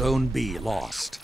Zone B lost.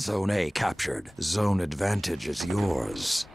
Zone A captured. Zone advantage is yours.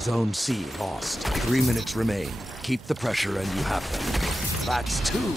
Zone C lost. Three minutes remain. Keep the pressure and you have them. That's two.